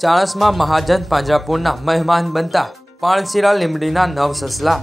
ચાણસમાં મહાજન પાંજરાપુરના મહેમાન બનતા પાણશીરા લીમડીના નવ સસલા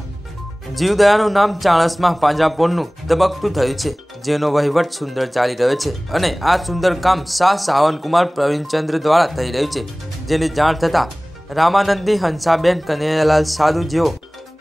જીવદયાનું નામ ચાણસમાં પાંજરાપોળનું ધબકતું થયું છે, જેનો વહીવટ સુંદર ચાલી રહ્યો છે અને આ સુંદર કામ શાહ સાવનકુમાર પ્રવીણચંદ્ર દ્વારા થઈ રહ્યું છે, જેની જાણ થતાં રામાનંદી હંસાબેન કનૈયાલાલ સાધુ જેઓ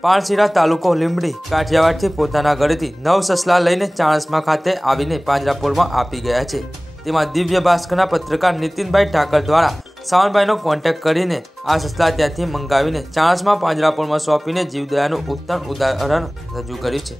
પાણશીરા તાલુકો લીમડી કાઠિયાવાડથી પોતાના ઘરેથી નવ સસલા લઈને ચાણસમા ખાતે આવીને પાંજરાપોળમાં આપી ગયા છે. તેમાં દિવ્ય ભાસ્કરના પત્રકાર નીતિનભાઈ ઠાકર દ્વારા સાવનભાઈનો કોન્ટેક્ટ કરીને આ સસલા ત્યાંથી મંગાવીને ચાણસમાં પાંજરાપોળમાં સોંપીને જીવદયાનું ઉત્તમ ઉદાહરણ રજૂ કર્યું છે.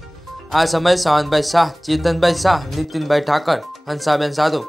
આ સમયે સાવનભાઈ શાહ, ચેતનભાઈ શાહ, નીતિનભાઈ ઠાકર, હંસાબેન સાધુ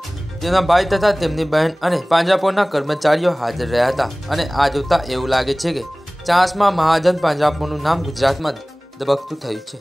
તેમના ભાઈ તથા તેમની બહેન અને પાંજરાપોળના કર્મચારીઓ હાજર રહ્યા હતા અને આ જોતા એવું લાગે છે કે ચાણસમાં મહાજન પાંજરાપોળનું નામ ગુજરાતમાં ધબકતું થયું છે.